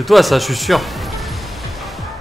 C'est toi ça, je suis sûr.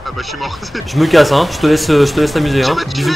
Ah bah je suis mort. Je me casse, hein. Je te laisse, euh, je te laisse t'amuser, hein. Bisous.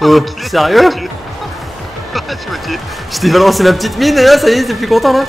Oh, sérieux Tu m'as tué. Je t'ai balancé ma petite mine et là, ça y est, t'es plus content là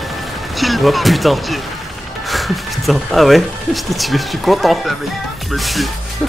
Kill Oh, putain. Putain, ah ouais, je t'ai tué, je suis content. Putain, mec, tu m'as tué.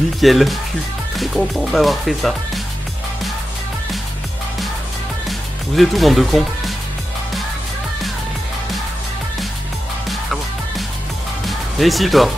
Nickel, je suis très content d'avoir fait ça. Vous êtes où, bande de cons? Viens ici, toi.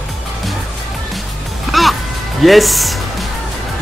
Ah Yes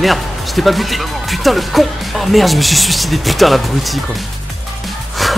Merde, je t'ai pas buté. Putain, le con Oh merde, je me suis suicidé. Putain, l'abruti, quoi.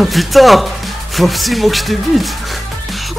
Oh putain Faut absolument que je te bute. Ouh,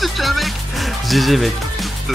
j'ai tué un mec GG, mec. Ouais.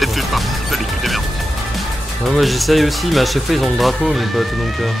Et tu participes à l'équipe. Ouais, moi, j'essaye aussi, mais à chaque fois, ils ont le drapeau, mes potes, donc... euh.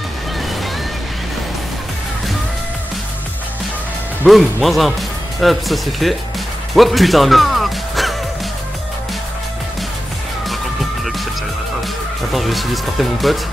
Boum Moins un. Hop, ça c'est fait. Hop, putain, merde. Ah. Attends, je vais essayer d'escorter mon pote.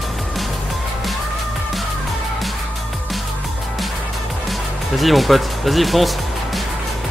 Vas-y, mon pote. Vas-y, fonce.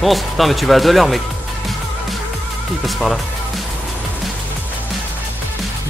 Fonce. Putain, mais tu vas à 2 l'heure, mec. Il passe par là.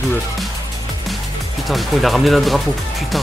D'où l'autre Putain, le con, il a ramené notre drapeau. Putain.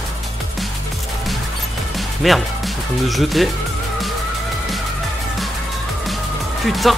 Merde. Je suis en train de me jeter. Putain.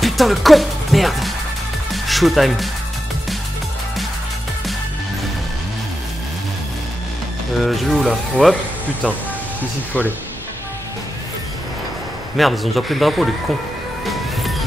Putain, le con. Merde. Showtime. Euh, je vais où là Hop, putain. Ici qu'il faut aller. Merde, ils ont déjà pris le drapeau, les cons.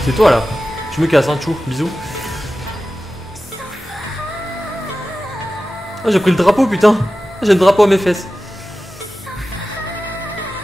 C'est toi là. Je me casse, hein, tchou, bisous. Ah, j'ai pris le drapeau, putain. J'ai le drapeau à mes fesses.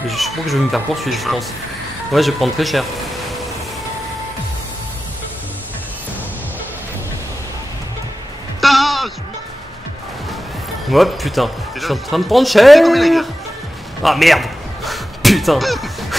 Je crois que je vais me faire poursuivre, je pense. Ouais, je vais prendre très cher. Ah, Hop, putain. Je suis en train de prendre cher. Ah merde. Putain.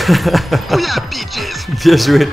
Bien joué.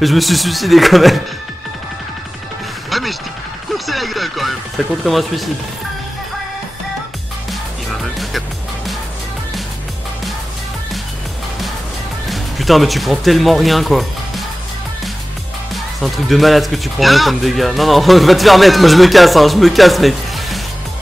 Mais je me suis suicidé quand même. Ouais, mais je t'ai coursé la gueule quand même. Ça compte comme un suicide. Putain, mais tu prends tellement rien quoi. C'est un truc de malade ce que tu prends rien comme dégâts. Non, non, va te faire mettre. Moi je me casse, hein. Je me casse, mec.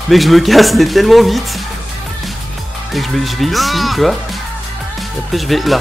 Mec, je me casse, mais tellement vite. Mec, je, me- je vais ici, tu vois. Et après, je vais là.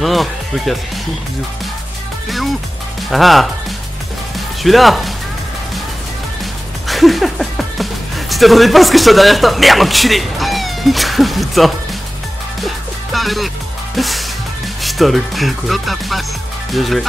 Non, non, je me casse. Bisous. Où? Ah ah Je suis là Tu t'attendais pas à ce que je sois derrière toi Merde, enculé Putain Allez, Putain, le con quoi. dans ta face. Bien joué.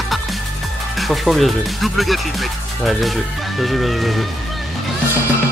Franchement, bien joué. Double Gatling, mec. Ouais, bien joué. Bien joué, bien joué, bien joué.